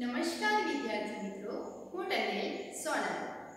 નમસ્કાર વિદ્યાર્થી મિત્રો, હું ટંડેલ સોનલ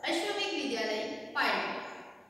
અશ્વમિક વિદ્યાલય પાટણ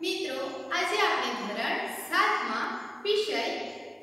મિત્રો, આજે આપણે ધોરણ સાતમાં વિષય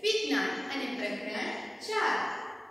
વિજ્ઞાન અને પ્રકરણ ચાર,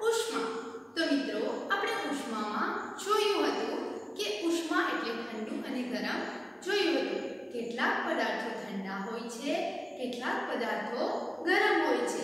ઉષ્મા. તો મિત્રો, આપણે ઉષ્મામાં જોયું હતું કે ઉષ્મા એટલે ઠંડુ અને ગરમ જોયું હતું. કેટલાક પદાર્થો ઠંડા હોય છે, કેટલાક પદાર્થો ગરમ હોય છે.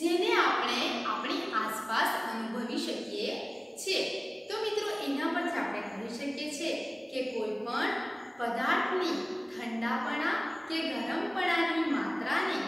જેને આપણે આપણી આસપાસ અનુભવી શકીએ છીએ. એના પરથી આપણે કહી શકીએ છીએ કે કોઈ પણ પદાર્થની ઠંડાપણા કે ગરમપણાની માત્રાને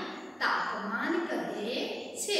તાપમાન કહે છે.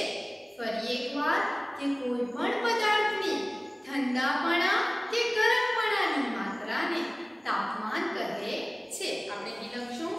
ફરી એકવાર કે કોઈ પણ પદાર્થની ઠંડાપણા કે ગરમપણાની માત્રાને તાપમાન કહે છે. આપણે અહીં લખશું.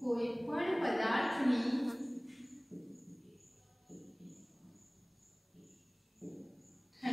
કોઈ પણ પદાર્થની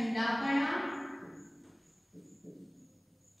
ઠંડાપણા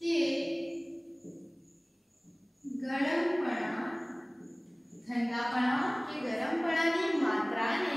કે ગરમપણા, ઠંડાપણા કે ગરમપણાની માત્રાને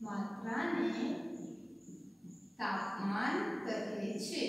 માત્રાને તાપમાન કહે છે.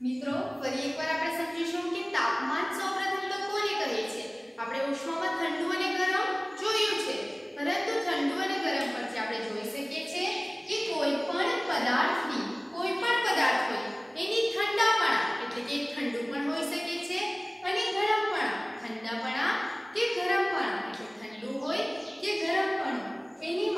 મિત્રો, ફરી એકવાર આપણે સમજીશું કે તાપમાન સૌપ્રથમ તો કોને કહે છે આપણે ઉષ્મામાં ઠંડુ અને ગરમ જોયું છે. પરંતુ ઠંડુ અને ગરમ પરથી આપણે જોઈ શકીએ છીએ કે કોઈ પણ પદાર્થની, કોઈ પણ પદાર્થ હોય, એની ઠંડાપણા એટલે કે ઠંડુ પણ હોઈ શકે છે અને ગરમપણા. ઠંડાપણા કે ગરમપણા એટલે ઠંડુ હોય કે ગરમપણું, એની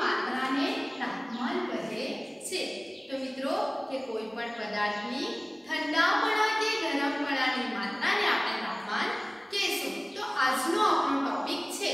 માત્રાને તાપમાન કહે છે. તો મિત્રો, કે કોઈ પણ પદાર્થની ઠંડાપણા કે ગરમપણાની માત્રાને આપણે તાપમાન કહેશું તો આજનો આપણો ટોપિક છે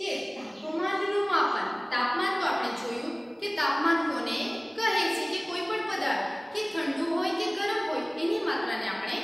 કે તાપમાનનું માપન તાપમાન તો આપણે જોયું કે તાપમાન કોને કહે છે કે કોઈ પણ પદાર્થ કે ઠંડુ હોય કે ગરમ હોય એની માત્રાને આપણે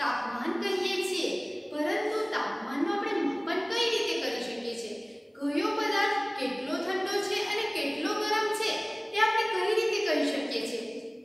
તાપમાન કહીએ છીએ પરંતુ તાપમાનનું આપણે માપન કઈ રીતે કરી શકીએ છીએ કયો પદાર્થ કેટલો ઠંડો છે અને કેટલો ગરમ છે એ આપણે કઈ રીતે કરી શકીએ છીએ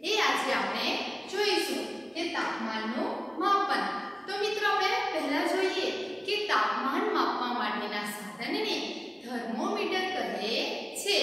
એ આજે આપણે જોઈશું કે તાપમાનનું માપન તો મિત્રો આપણે પહેલા જોઈએ કે તાપમાન માપવા માટેના સાધનને થર્મોમીટર કહે છે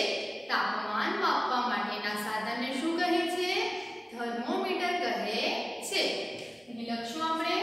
તાપમાન માપવા માટેના સાધનને શું કહે છે થર્મોમીટર કહે છે અહીં લખશું આપણે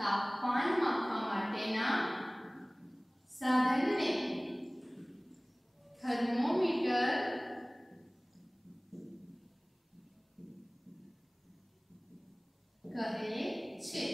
તાપમાન માપવા માટેના સાધનને થર્મોમીટર કહે છે.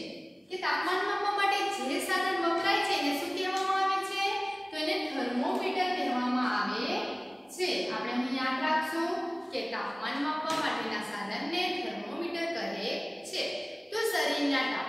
કે તાપમાન માપવા માટે જે સાધન વપરાય છે એને શું કહેવામાં આવે છે? તો એને થર્મોમીટર કહેવામાં આવે છે. આપણે અહીં યાદ રાખશું કે તાપમાન માપવા માટેના સાધનને થર્મોમીટર કહે છે. તો શરીરના તાપમાન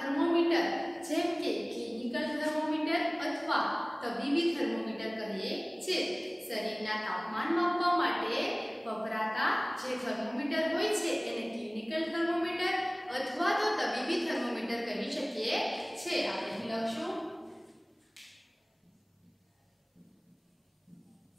થર્મોમીટર, જેમ કે ક્લિનિકલ થર્મોમીટર અથવા તબીબી થર્મોમીટર કહીએ છીએ. શરીરના તાપમાન માપવા માટે વપરાતા જે થર્મોમીટર હોય છે, એને ક્લિનિકલ થર્મોમીટર અથવા તો તબીબી થર્મોમીટર કહી શકીએ છે આપણે લખશું.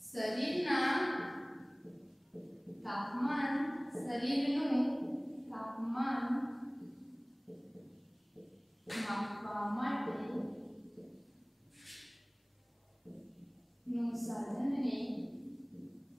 શરીરના તાપમાન, શરીરનું તાપમાન માપવા માટે નું સાધનને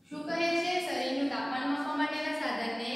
શું કહે છે? શરીરનું તાપમાન માપવા માટેના સાધનને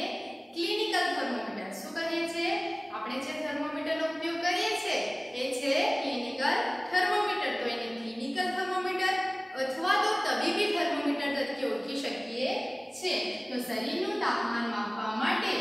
ક્લિનિકલ થર્મોમીટર શું કહે છે? આપણે જે થર્મોમીટરનો ઉપયોગ કરીએ છીએ, એ છે ક્લિનિકલ થર્મોમીટર તો એને ક્લિનિકલ થર્મોમીટર અથવા તો તબીબી થર્મોમીટર તરીકે ઓળખી શકીએ છે તો શરીરનું તાપમાન માપવા માટે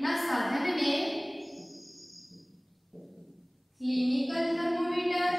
ના સાધનને ક્લિનિકલ થર્મોમીટર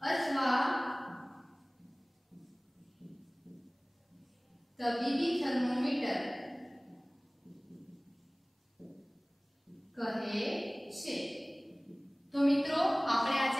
અથવા તબીબી થર્મોમીટર કહે છે. તો મિત્રો આપણે આજે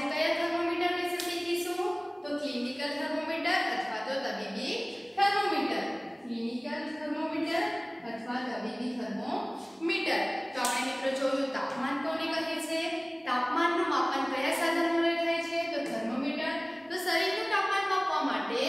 જોયું, તાપમાન કોને કહે છે? તાપમાનનું માપન કયા સાધન થાય છે? તો થર્મોમીટર. તો શરીરનું તાપમાન માપવા માટે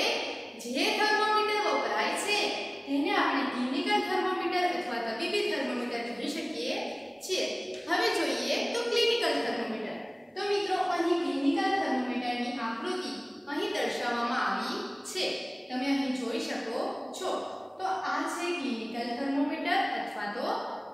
જે થર્મોમીટર વપરાય છે, તેને આપણે ક્લિનિકલ થર્મોમીટર અથવા તબીબી થર્મોમીટર કહી શકીએ છીએ. હવે જોઈએ તો ક્લિનિકલ થર્મોમીટર. તો મિત્રો, અહીં ક્લિનિકલ થર્મોમીટરની આકૃતિ અહીં દર્શાવવામાં આવી છે. તમે અહીં જોઈ શકો છો. તો આ છે ક્લિનિકલ થર્મોમીટર અથવા તો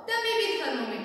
તબીબી થર્મોમીટર.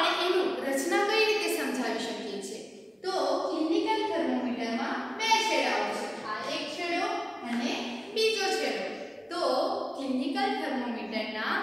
આપણે એનું રચના કઈ રીતે સમજાવી શકીએ છીએ તો ક્લિનિકલ થર્મોમીટરમાં બે છેડાઓ છે આ એક છેડો અને બીજો છેડો તો ક્લિનિકલ થર્મોમીટરના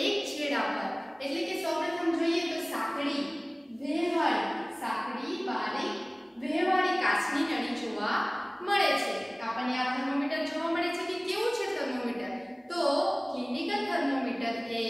એક છેડા પર એટલે કે સૌપ્રથમ જોઈએ તો સાંકડી વેવાળી સાંકડી બારીક વેવાળી કાચની નળી જોવા મળે છે આપણને આ થર્મોમીટર જોવા મળે છે કે કેવું છે થર્મોમીટર તો ક્લિનિકલ થર્મોમીટર એ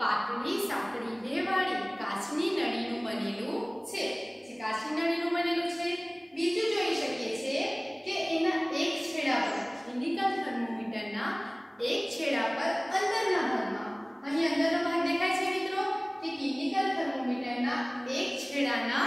પાતળી સાંકડી વેવાળી કાચની નળીનું બનેલું છે જે કાચની નળીનું બનેલું છે બીજું જોઈ શકીએ છીએ કે એના એક છેડા પર ક્લિનિકલ થર્મોમીટરના પર અંદરના ભાગમાં. અહીં અંદરનો ભાગ દેખાય છે મિત્રો? કે ક્લિનિકલ થર્મોમીટરના એક છેડાના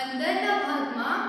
અંદરના ભાગમાં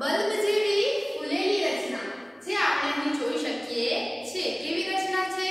બલ્બ જેવી ફૂલેલી રચના, જે આપણે અહીં જોઈ શકીએ છીએ. કેવી રચના છે?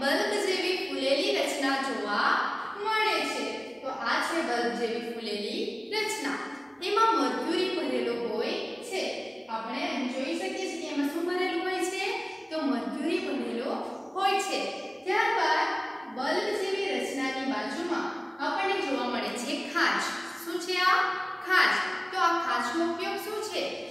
બલ્બ જેવી ફૂલેલી રચના જોવા મળે છે. તો આ છે બલ્બ જેવી ફૂલેલી રચના એમાં મર્ક્યુરી ભરેલો હોય છે આપણે અહીં જોઈ શકીએ છીએ કે એમાં શું ભરેલું હોય છે તો મર્ક્યુરી ભરેલો હોય છે ત્યારબાદ બલ્બ જેવી રચનાની બાજુમાં આપણને જોવા મળે છે ખાંચ શું છે આ ખાંચ તો આ ખાંચનો ઉપયોગ શું છે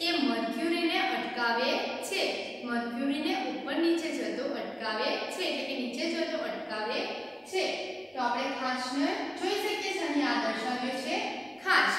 કે મર્ક્યુરીને અટકાવે છે મર્ક્યુરીને ઉપર નીચે જતો અટકાવે છે, એટલે કે નીચે જતો અટકાવે છે. તો આપણે ખાંચને જોઈ શકીએ છીએ, અહીં આ દર્શાવ્યો છે ખાંચ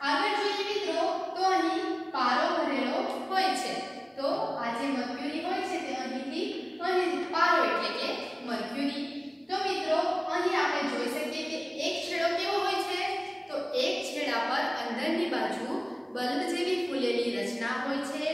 આગળ જોઈએ મિત્રો, તો અહીં પારો ભરેલો હોય છે. તો આ જે મર્ક્યુરી હોય છે, તે અહીંથી અહીં પારો એટલે કે મર્ક્યુરી તો મિત્રો અહીં આપણે જોઈ શકીએ કે એક છેડો કેવો હોય છે તો એક છેડા પર અંદરની બાજુ બલ્બ જેવી ફૂલેલી રચના હોય છે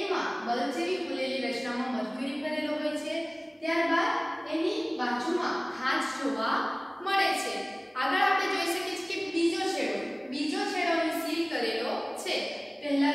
એમાં બલ્બ જેવી ફૂલેલી રચનામાં મર્ક્યુરી ભરેલો હોય છે ત્યારબાદ એની બાજુમાં ખાંચ જોવા મળે છે આગળ આપણે જોઈ શકીએ છીએ કે બીજો છેડો બીજો છેડો અહીં સીલ કરેલો છે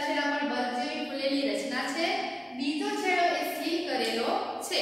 પર બલ્બ જેવી ફૂલેલી રચના છે. બીજો છેડો એ સીલ કરેલો છે.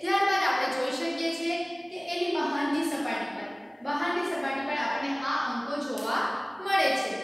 ત્યારબાદ આપણે જોઈ શકીએ છીએ કે એની બહારની સપાટી પર, બહારની સપાટી પર આપણે આ અંકો જોવા મળે છે.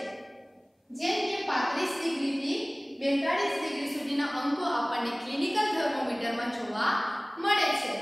જેમ કે 35 ડિગ્રીથી 42 ડિગ્રી સુધીના અંકો આપણને ક્લિનિકલ થર્મોમીટરમાં જોવા મળે છે.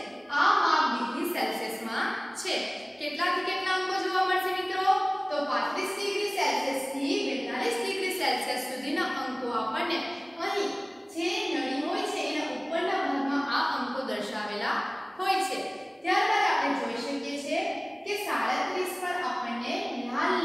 આ માપ ડિગ્રી સેલ્સિયસમાં છે કેટલાથી કેટલા અંકો જોવા મળશે મિત્રો તો 35 ડિગ્રી સેલ્સિયસથી 42 ડિગ્રી સેલ્સિયસ સુધીના અંકો આપણને અહીં જે નળી હોય છે એના ઉપરના ભાગમાં આ અંકો દર્શાવેલા હોય છે ત્યારબાદ આપણે જોઈ શકીએ છીએ કે 37 પર આપણને લાલ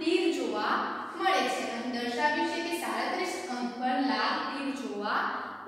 તીર જોવા મળે છે અહીં દર્શાવ્યું છે કે 37 અંક પર લાલ તીર જોવા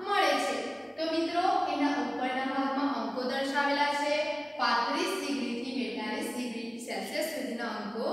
મળે છે તો મિત્રો એના ઉપરના ભાગમાં અંકો દર્શાવેલા છે 35 ડિગ્રી થી 42 ડિગ્રી સેલ્સિયસ સુધીના અંકો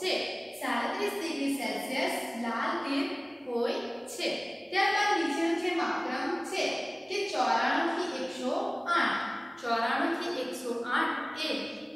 છે 37 ડિગ્રી સેલ્સિયસ લાલ તીર હોય છે ત્યારબાદ નીચેનું જે માપક્રમ છે કે 94 થી 108 94 થી 108 એ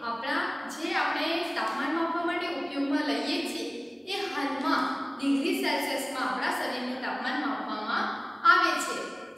આપણા જે આપણે તાપમાન માપવા માટે ઉપયોગમાં લઈએ છીએ, એ હાલમાં ડિગ્રી સેલ્સિયસમાં આપણા શરીરનું તાપમાન માપવામાં આવે છે.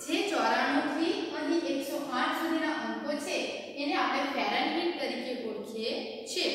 જે ચોરાણુંથી અહીં એકસો આઠ સુધીના અંકો છે, એને આપણે ફેરનહીટ તરીકે ઓળખીએ છીએ.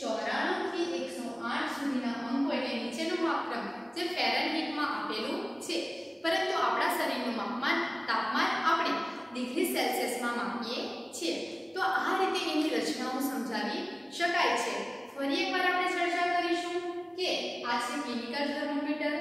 ચોરાણુંથી એકસો આઠ સુધીના અંકો એટલે નીચેનું માપક્રમ જે ફેરનહીટમાં આપેલું છે. પરંતુ આપણા શરીરનું માપમાન, તાપમાન આપણે ડિગ્રી સેલ્સિયસમાં માપીએ છીએ. તો આ રીતે એની રચનાઓ સમજાવી શકાય છે. ફરી એકવાર આપણે ચર્ચા કરીશું કે આ છે કેમિકલ થર્મોમીટર.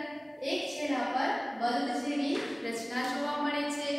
એક છેડા પર બલ્બ જેવી રચના જોવા મળે છે.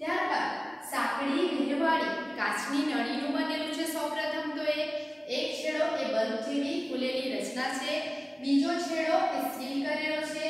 ત્યારબાદ સાંકડી, વેરવાળી, કાચની નળીનું બનેલું છે સૌપ્રથમ તો એ. એક છેડો એ બલ્બ જેવી ફૂલેલી રચના છે. બીજો છેડો એ સીલ કરેલો છે.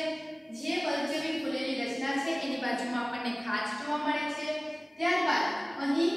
જે બલ્બ જેવી ફૂલેલી રચના છે એની બાજુમાં આપણને ખાંચ જોવા મળે છે. ત્યારબાદ અહીં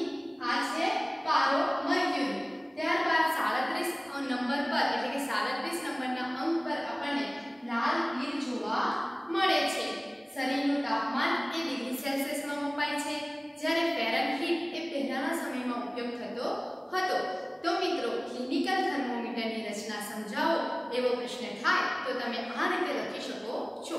આ છે પારો મર્ક્યુરી ત્યારબાદ 37 નંબર પર એટલે કે 37 નંબરના અંક પર આપણને લાલ તીર જોવા મળે છે શરીરનું તાપમાન એ ડિગ્રી સેલ્સિયસમાં મપાય છે જ્યારે ફેરનહીટ એ પહેલાના સમયમાં ઉપયોગ થતો હતો તો મિત્રો ક્લિનિકલ થર્મોમીટરની રચના સમજાવો એવો પ્રશ્ન થાય તો તમે આ રીતે લખી શકો છો.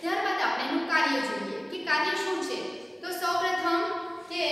ત્યારબાદ આપણે એનું કાર્ય જોઈએ કે કાર્ય શું છે? તો સૌપ્રથમ કે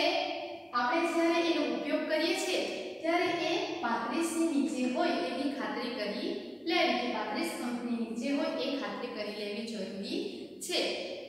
આપણે જ્યારે એનો ઉપયોગ કરીએ છીએ, ત્યારે એ 35 ની નીચે હોય એની ખાતરી કરી લેવી. કે 35 અંકની નીચે હોય એ ખાતરી કરી લેવી જરૂરી છે.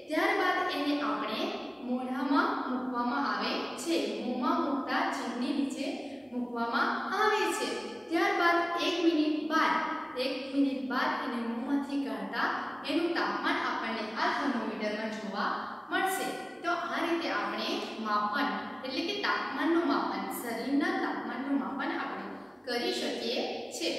ત્યારબાદ એને આપણે મોઢામાં મૂકવામાં આવે છે. મોંમાં મૂકતા જીભની નીચે મૂકવામાં આવે છે ત્યારબાદ એક મિનિટ બાદ એક મિનિટ બાદ એને મોંમાંથી કાઢતા એનું તાપમાન આપણને આ થર્મોમીટરમાં જોવા મળશે. તો આ રીતે આપણે માપન, એટલે કે તાપમાનનું માપન, શરીરના તાપમાનનું માપન આપણે કરી શકીએ છીએ.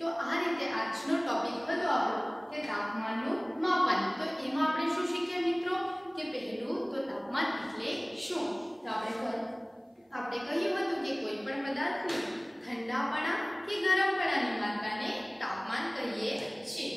તો આ રીતે આજનો ટોપિક હતો આપણો, કે તાપમાનનું માપન. તો એમાં આપણે શું શીખ્યા મિત્રો? કે પહેલું તો તાપમાન એટલે શું? તો આપણે આપણે કહ્યું હતું કે કોઈ પણ પદાર્થની ઠંડાપણા કે ગરમપણાની માત્રાને તાપમાન કહીએ છીએ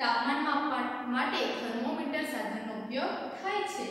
તાપમાન માપવા માટે થર્મોમીટર સાધનનો ઉપયોગ થાય છે.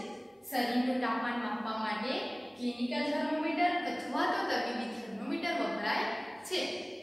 શરીરનું તાપમાન માપવા માટે ક્લિનિકલ થર્મોમીટર અથવા તો તબીબી થર્મોમીટર વપરાય છે.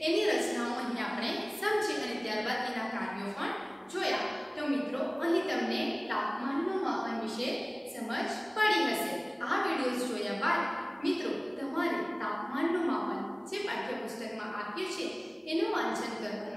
એની રચનાઓ અહીં આપણે સમજી અને ત્યારબાદ એના કાર્યો પણ જોયા. તો મિત્રો, અહીં તમને તાપમાનનું માપન વિશે સમજ પડી હશે. આ વીડિયો જોયા બાદ મિત્રો, તમારે તાપમાનનું માપન જે પાઠ્યપુસ્તકમાં આપ્યું છે, એનું વાંચન કરવું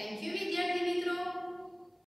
થેન્ક યુ વિદ્યાર્થી મિત્રો.